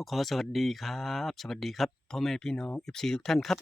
ก็ขอสวัสดีครับ สวัสดีครับพ่อแม่พี่น้องเอฟซีทุกท่านครับ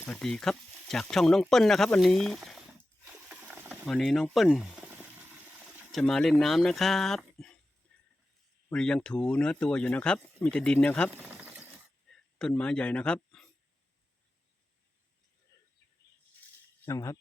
สวัสดีครับ จากช่องน้องเปิ้ลนะครับ วันนี้ วันนี้น้องเปิ้ลจะมาเล่นน้ำนะครับวันนี้ยังถูเนื้อตัวอยู่นะครับ มีแต่ดินนะครับ ต้นไม้ใหญ่นะครับยังครับ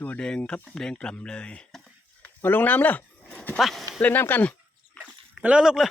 ตัวแดงครับแดงกล่ำเลย มาลงน้ำแล้วไปเล่นน้ำกันมาแล้วลูกเลย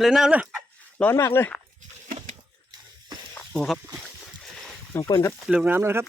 เล่นน้ำเลยร้อนมากเลย โอ้ครับ น้องเปิ้ลครับลงน้ำแล้วครับ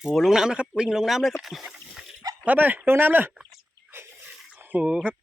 โอ้ลงน้ำนะครับ วิ่งลงน้ำเลยครับ ไปไปลงน้ำเลยโอ้ครับ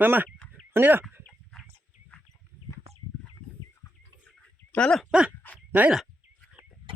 มามาอันนี้แล้วมาแล้วมาไหนล่ะ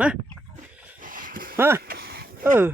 มา มาเออ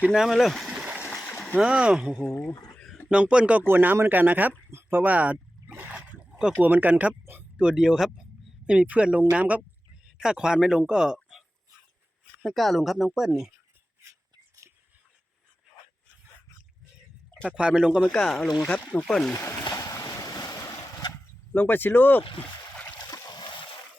กินน้ำมาเลยอ้าวโอ้โห น้องเปิ้ลก็กลัวน้ำเหมือนกันนะครับ เพราะว่าก็กลัวเหมือนกันครับ ตัวเดียวครับ ไม่มีเพื่อนลงน้ำครับ ถ้าควานไม่ลงก็ไม่กล้าลงครับน้องเปิ้ลนี่ ถ้าควานไม่ลงก็ไม่กล้าลงครับน้องเปิ้ล ลงไปสิลูก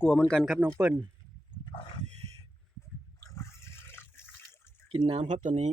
กลัวเหมือนกันครับน้องเปิ้ล กินน้ำครับตอนนี้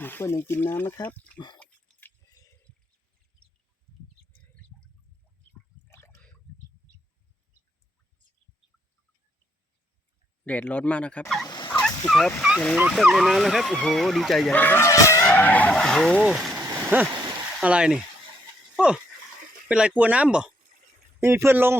น้องเปิ้ลยังกินน้ำนะครับแดดร้อนมากนะครับ ครับอย่างนี้ต้นเลยน้ำนะครับ โอ้โห ดีใจใหญ่ครับ โอ้โห ฮะ อะไรนี่ โอ้ เป็นไรกลัวน้ำบ่ไม่มีเพื่อนลง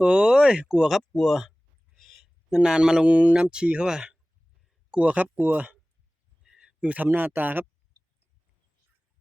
โอ้ย กลัวครับ กลัว นานๆมาลงน้ำชีเขาว่ากลัวครับ กลัว ดูทำหน้าตาครับ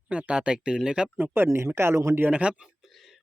หน้าตาแตกตื่นเลยครับ น้องเปิ้ลนี่ไม่กล้าลงคนเดียวนะครับ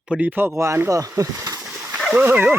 พอดีพ่อควานก็เฮ้ยเฮ้ย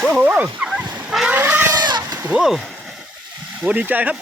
โอ้โห โอ้โหดีใจครับ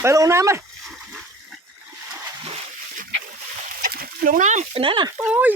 ไปลงน้ำไหมลงน้ำไปไหนน่ะ โอ้ย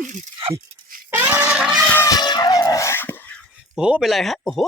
โอ้โห เป็นไรฮะ โอ้โห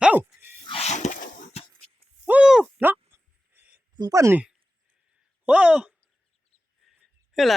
เอ้าโอ้เนาะปั้นนี่ โอ้เป็นไร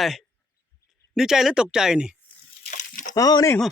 ดีใจหรือตกใจนี่เอ้นี่เอ้า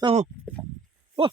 เอ้าโอ้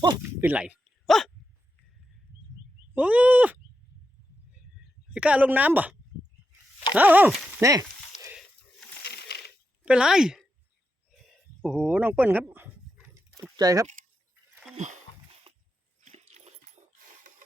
โอ้เป็นไร โอ้ไม่กล้าลงน้ำบ่เอาเอานี่เป็นไร โอ้โห น้องเปิ้ลครับตกใจครับ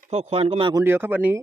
พ่อควานก็มาคนเดียวครับวันนี้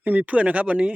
ไม่มีเพื่อนนะครับ วันนี้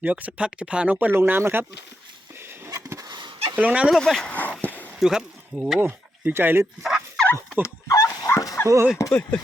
เดี๋ยวสักพักจะพาน้องเปิ้ลลงน้ำนะครับ ไปลงน้ำนะลูกไป อยู่ครับ โอ้โห ดีใจหรือ เฮ้ยเฮ้ยเฮ้ย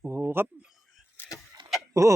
โอ้โหครับโอ้โห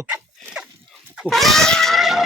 โอ้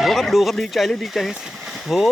โหครับดูครับดีใจหรือดีใจโอ้โห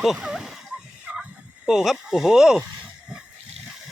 โอ้โอ้ครับ โอ้โห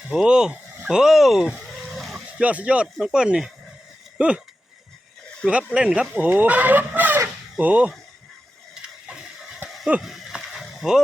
โอ้โหยอดสุดยอดน้องเปิ้ลนี่ฮึดูครับเล่นครับ โอ้โหโอ้โหฮึโอ้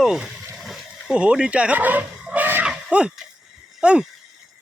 โอ้โห ดีใจครับเฮ้ยเอ้า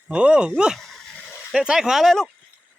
โอ้โหเตะซ้ายขวาเลยลูก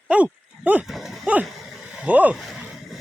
เอ้าเอ้าเอ้าโอ้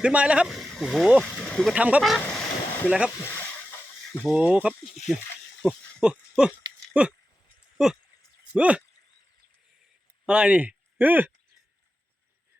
ขึ้นมาแล้วครับ โอ้โหดูกระทำครับเป็นไรครับ โอ้โหครับโอ้โหโอ้โอ้โอ้อะไรนี่เออ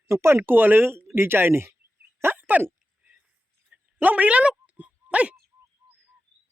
น้องปิ้ลกลัวหรือดีใจนี่ ฮะปิ้ลลงไปอีกแล้วลูก ไป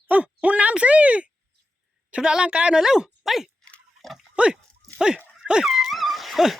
เอ้ามุนน้ำสิ ชำระร่างกายหน่อยเร็วไปเฮ้ยเฮ้ยเฮ้ยเฮ้ย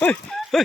เฮ้ยเฮ้ย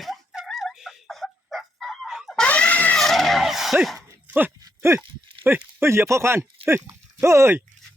เฮ้ยเฮ้ยเฮ้ยเฮ้ยเฮ้ยเหยียบพ่อควานเฮ้ยเฮ้ย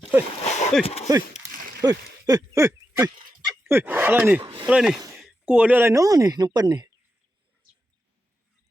เฮ้ยเฮ้ยเฮ้ยเฮ้ยเฮ้ยเฮ้ยเฮ้ยอะไรนี่อะไรนี่กลัวหรืออะไรเนาะนี่น้องเปิ้ลนี่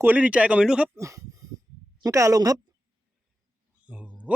กลัวหรือดีใจก็ไม่รู้ครับไม่กาลงครับโอ้โหไป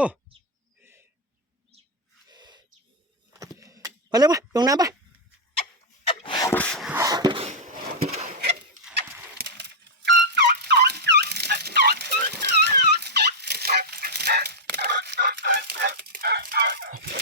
เร็วปะลงน้ำปะ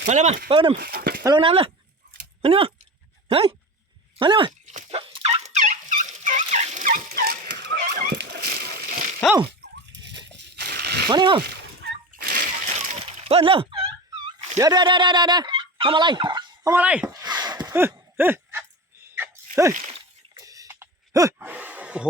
มาเร็วมาเปิดน้ำมาลงน้ำเลยมานี่มาเฮ้ยมาเร็วมาเอ้ามานี่มาเปิดเร็วเดี๋ยวเดี๋ยวเดี๋ยวเดี๋ยวเดี๋ยวทำอะไร ทำอะไรเฮ้ยเฮ้ยเฮ้ยเฮ้ยโอ้โห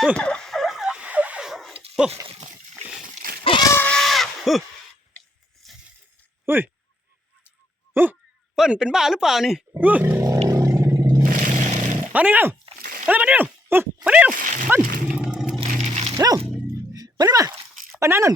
เฮ้ยโอ้เฮ้ยเฮ้ยเปิ้ลเป็นบ้าหรือเปล่านี่เฮ้ยมานี่เร็วมาเนี่มานี่เร็วเฮ้ยมานี่เร็วเปิ้ลเร็วมานี่มาไปนั่นนั่น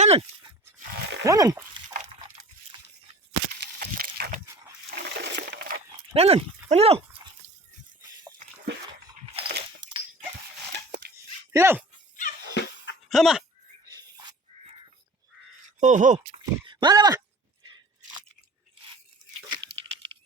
นั่นนั่น นั่นนั่นนั่นนั่นมานี่เร็วนี่เร็วเข้ามาโอ้โหมาแล้วมา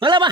มาแล้วมา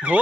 โอ้โห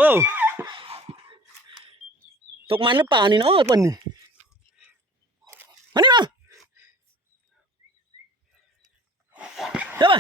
ตกมันหรือเปล่านี่เนาะเปิ้ลนี่มานี่มาเดี๋ยวมา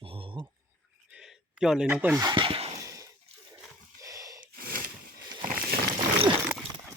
โอ้โห ยอดเลยน้องเปิ้ล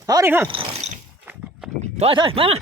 เอาดิครับถอยถอยมามา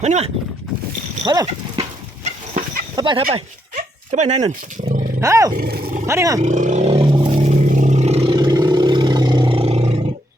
มานี่มาถอยเร็วถอยไปถอยไปถอยไปไหนนั่นเอาเอาดิครับ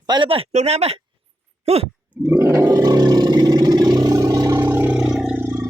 ไปเลยไปลงน้ำไปฮึ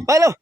ไปเร็ว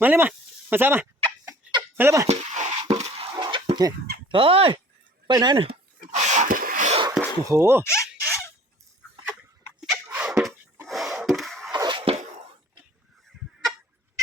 มาเลยมา มาซามา มาเลยมาเนี่ยถอยไปไหนน่ะโอ้โห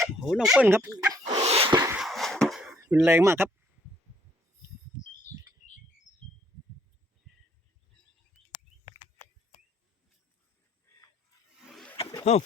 โอ้โห น้องเปิ้ลครับรุนแรงมากครับเอ้า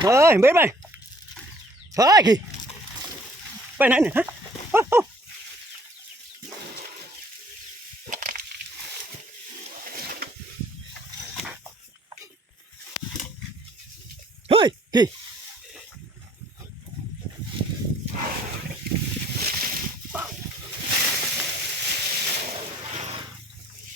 thôi biết mày thôi kì bay nãy này hả oh, oh. hơi kì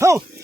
không oh.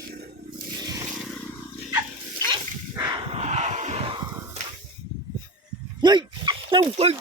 เอ้าเอ้ย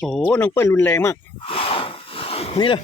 โอ้น้องเปิ้ลรุนแรงมาก นี่เลย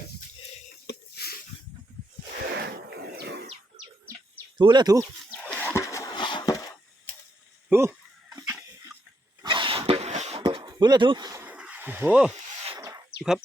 ถูแล้วถูถูถูแล้วถูโอ้โหดูครับ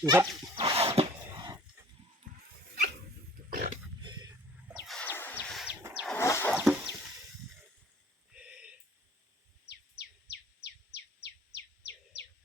ดูครับ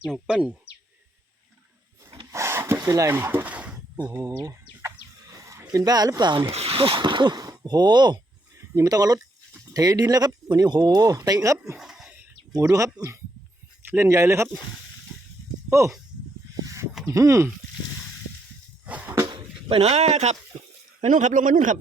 น้องเปิ้ลเป็นไรนี่ โอ้โห เป็นบ้าหรือเปล่านี่ โอ้โห นี่ไม่ต้องเอารถเทดินแล้วครับ วันนี้โอ้โหเตะครับโอ้ดูครับ เล่นใหญ่เลยครับ โอ้หือไปไหนครับไปนู่นครับ ลงมานู่นครับ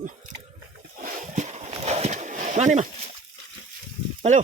มานี่มา มาเร็ว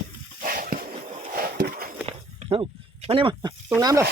เอา มานี่มาตรงน้ำเลย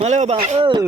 มาเร็วบ่าเออ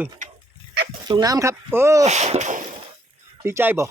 ตรงน้ำครับเออดีใจบ่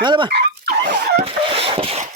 มาเลยมา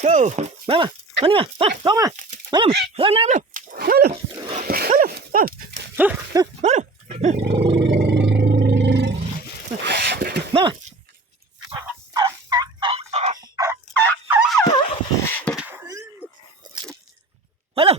Go. Mama. Mani ma. Ma. Go ma. Mani ma. Go nam lu. Nam lu. Nam lu. Nam lu. Mama. Hello.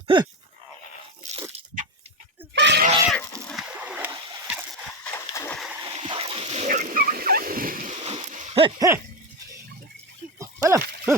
Hey, hey. Hello.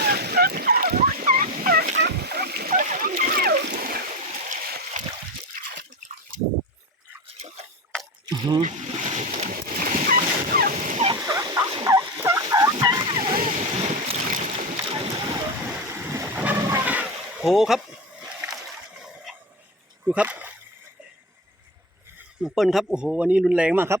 ลครับโอ้โหวันนี้รุนแรงมากครับ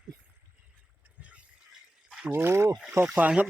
โอ้ข้อควานครับ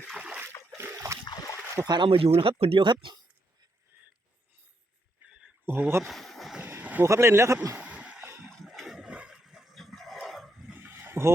ข้อควานเอามาอยู่นะครับ คนเดียวครับ โอ้โหครับโอ้ครับเล่นแล้วครับโอ้โห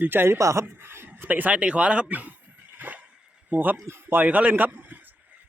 ดีใจหรือเปล่าครับเตะซ้ายเตะขวาแล้วครับโอ้ครับปล่อยเขาเล่นครับ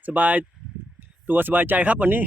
สบายตัวสบายใจครับวันนี้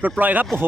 ปลดปล่อยครับโอ้โห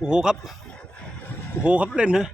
โอ้โหครับ โอ้โหครับเล่นนะ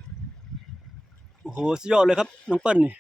โอ้โหสุดยอดเลยครับ น้องเปิ้ลนี่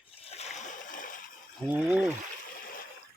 โอ้โห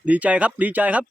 ดีใจครับ ดีใจครับ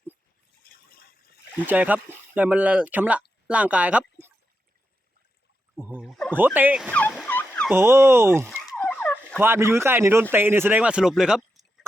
ดีใจครับ ได้มันชำระร่างกายครับ โอ้โหโอ้โหเตะ โอ้โหควานมาอยู่ใกล้นี่โดนเตะนี่แสดงว่าสลบเลยครับ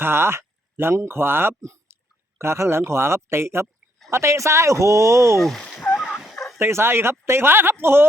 ขาหลังขวาครับ ขาข้างหลังขวาครับ เตะครับมาเตะซ้าย โอ้โห เตะซ้ายครับ เตะขวาครับ โอ้โห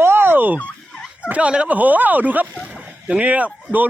ยอดเลยครับ โอ้โห ดูครับ อย่างนี้โดน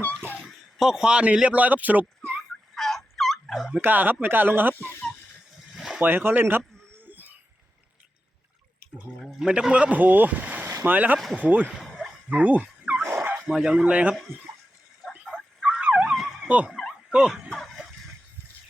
พ่อควานนี่เรียบร้อยครับสรุป ไม่กล้าครับ ไม่กล้าลงครับ ปล่อยให้เขาเล่นครับโอ้โหไม่นักมวยครับ โอ้โห มาแล้วครับ โอ้โหโอ้โหมาอย่างรุนแรงครับ โอ้ โอ้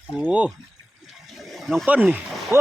โอ้น้องเปิ้ลนี่ โอ้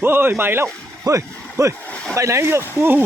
โอ้ยใหม่แล้ว เฮ้ย เฮ้ย ไปไหนเยอะโอ้โห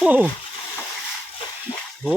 โอ้โหโอ้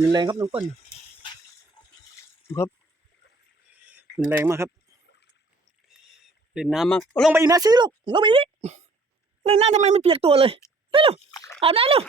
รุนแรงครับน้องเปิ้ลดูครับรุนแรงมากครับเล่นน้ำมากลงไปอีกนะสิลูกลงไปอีกเล่นน้ำทำไมไม่เปียกตัวเลยเร็วๆอาบน้ำเร็ว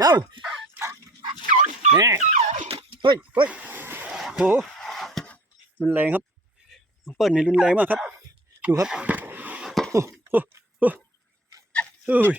เอ้าแน่เฮ้ยเฮ้ยโหรุนแรงครับน้องเปิ้ลนี่รุนแรงมากครับ ดูครับ เฮ้ย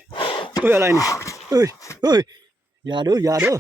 เฮ้ยอะไรนี่เฮ้ยเฮ้ยอย่าเด้ออย่าเด้อ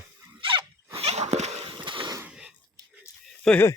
เฮ้ยเฮ้ย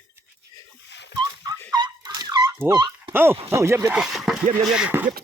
โอ้เอ้าเอ้าเย็บเย็บเย็บเย็บเย็บเย็บ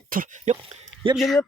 เย็บเย็บเย็บเย็บ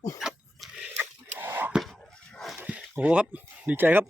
โอ้โหครับ ดีใจครับ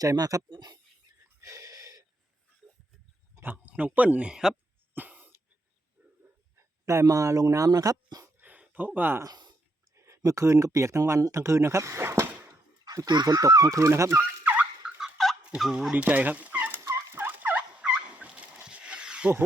ใจมากครับผักน้องเปิ้ลนี่ครับ ได้มาลงน้ำนะครับ เพราะว่าเมื่อคืนก็เปียกทั้งวันทั้งคืนนะครับ เมื่อคืนฝนตกทั้งคืนนะครับ โอ้โห ดีใจครับ โอ้โห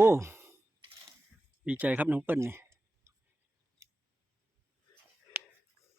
ดีใจครับน้องเปิ้ลนี่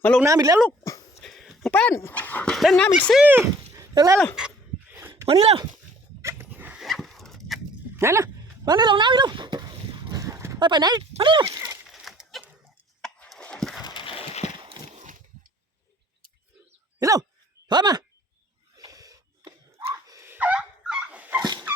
มาลงน้ำอีกแล้วลูก น้องแป้นเล่นน้ำอีกสิเร็วๆเร็วมานี่เร็วไหนล่ะมานี่ลงน้ำอีกแล้วไปไปไหนมานี่เร็วนี่ เร็วถอยมา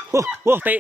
โอ้โหเตะ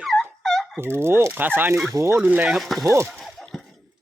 โอ้โหขาซ้ายนี่โอ้โหรุนแรงครับโอ้โห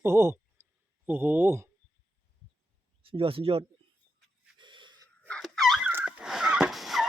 โอ้โหโอ้โหสุดยอดสุดยอด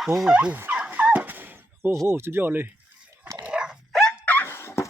โอ้โหโอ้โหสุดยอดเลย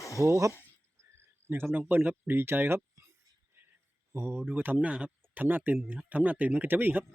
โอ้โหครับนี่ครับน้องเปิ้ลครับดีใจครับ โอ้โหดูก็ทำหน้าครับทำหน้าตื่นครับทำหน้าตื่นมันก็จะวิ่งครับ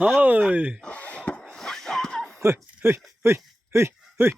เฮ้ย เฮ้ย เฮ้ย เฮ้ย เฮ้ย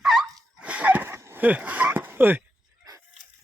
เฮ้ย เฮ้ย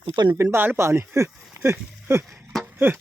มันป็นเป็นบ้าหรือเปล่านี่ เฮ้ย เฮ้ย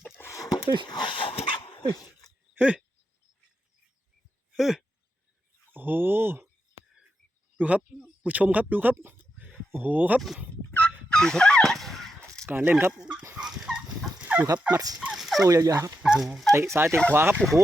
เฮ้ย เฮ้ย เฮ้ย โอ้โห ดูครับ ผู้ชมครับ ดูครับ โอ้โหครับ ดูครับ การเล่นครับ ดูครับ มัดโซ่ยาวๆครับ โอ้โห เตะซ้ายเตะขวาครับ โอ้โห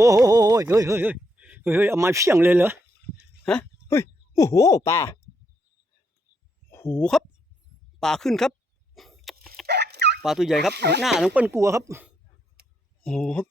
เฮ้ยเฮ้ยเฮ้ย เฮ้ยเอาไม้เพียงเลยเหรอฮะเฮ้ยโอ้โหปลาโหครับปลาขึ้นครับปลาตัวใหญ่ครับหน้าน้องเปิ้ลกลัวครับโอ้โหครับ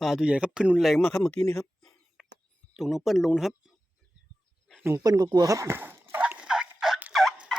ปลาตัวใหญ่ครับขึ้นรุนแรงมากครับเมื่อกี้นี้ครับ ตรงน้องเปิ้ลลงนะครับน้องเปิ้ลก็กลัวครับ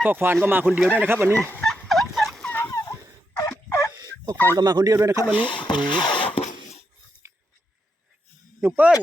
พ่อควานก็มาคนเดียวด้วยนะครับ วันนี้พ่อควานก็มาคนเดียวด้วยนะครับ วันนี้โอ้ หน้องเปิ้ล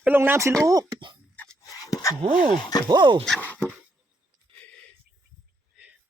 ไปลงน้ำสิลูก โอ้โหโอ้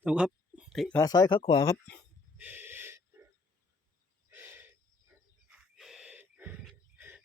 ดูครับเตะขาซ้ายขาขวาครับ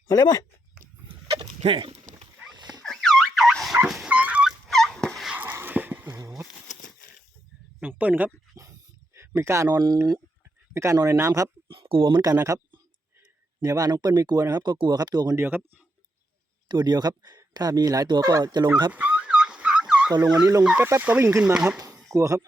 มาเลยมาเฮ้โอ้โหน้องเปิ้ลครับ ไม่กล้านอน ไม่กล้านอนในน้ำครับ กลัวเหมือนกันนะครับ เนี่ยว่าน้องเปิ้ลไม่กลัวนะครับ ก็กลัวครับตัวคนเดียวครับ ตัวเดียวครับ ถ้ามีหลายตัวก็จะลงครับ ก็ลงอันนี้ลงแป๊บๆก็วิ่งขึ้นมาครับ กลัวครับ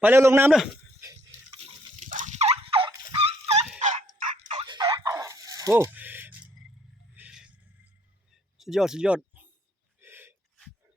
ไปเร็วลงน้ำเลยโอ้สุดยอดสุดยอด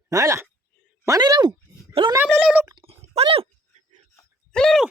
ไหนล่ะ มานี่เร็วมาลงน้ำเร็วเร็วลูกมาเร็วเร็วเร็วเร็ว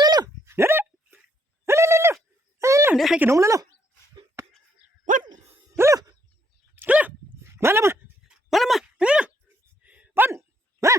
เร็วเร็วเดี๋ยวเดี๋ยวเร็วเร็วเร็วเร็วเร็วเร็วเดี๋ยวให้ขนมเร็วเร็ว వెళ్ళమ్మా వెళ్ళమ్మా పన్ lên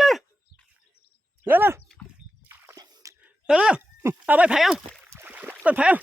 lên lên lên à. Bay phải không? Lên phải không?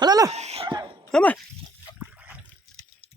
Lên lên lên mà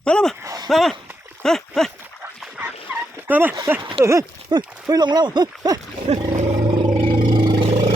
lên mà lên mà lên mà lên mà ui lồng lâu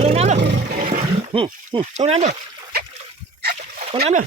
lồng nắm rồi lồng nắm rồi lồng nắm rồi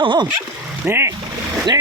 เอาเอานี่นี่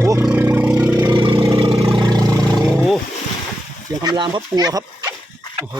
โอ้โหเสียงคำรามครับปัวครับ โอ้โห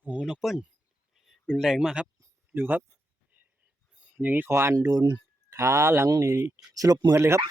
โอ้โหนกเปิ้ลรุนแรงมากครับ ดูครับ อย่างนี้ควานโดนขาหลังนี่สลบเหมือนเลยครับ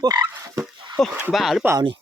โอ้โอ้บ้าหรือเปล่านี่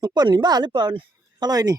นกเปิ้ลนี่บ้าหรือเปล่านี่อะไรนี่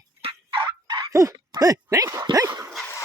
เฮ้ยเฮ้ยเฮ้ยเฮ้ย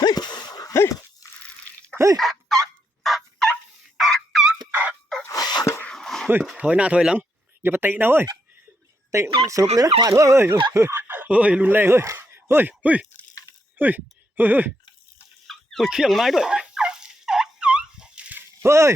เฮ้ยเฮ้ยเฮ้ยเฮ้ยถอยหน้าถอยหลังอย่าไปเตะนะเว้ยเตะสรุปเลยนะควานเฮ้ยเฮ้ยเฮ้ยเฮ้ยเฮ้ยรุนแรงเฮ้ยเฮ้ยเฮ้ยเฮ้ยเฮ้ยเฮ้ยเฮ้ยเขี่ยงไม้ด้วยเฮ้ย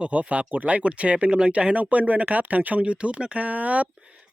ก็ขอฝากกดไลค์กดแชร์เป็นกำลังใจให้น้องเปิ้ลด้วยนะครับ ทางช่อง YouTube นะครับ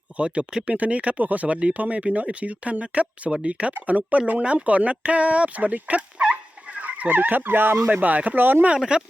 ก็ขอจบคลิปเพียงเท่านี้ครับก็ขอสวัสดีพ่อแม่พี่น้องเอฟซีทุกท่านนะครับ สวัสดีครับเอาน้องเปิ้ลลงน้ำก่อนนะครับ สวัสดีครับ สวัสดีครับยามบ่ายๆครับร้อนมากนะครับ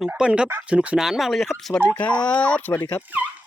น้องเปิ้ลครับสนุกสนานมากเลยครับ สวัสดีครับ สวัสดีครับ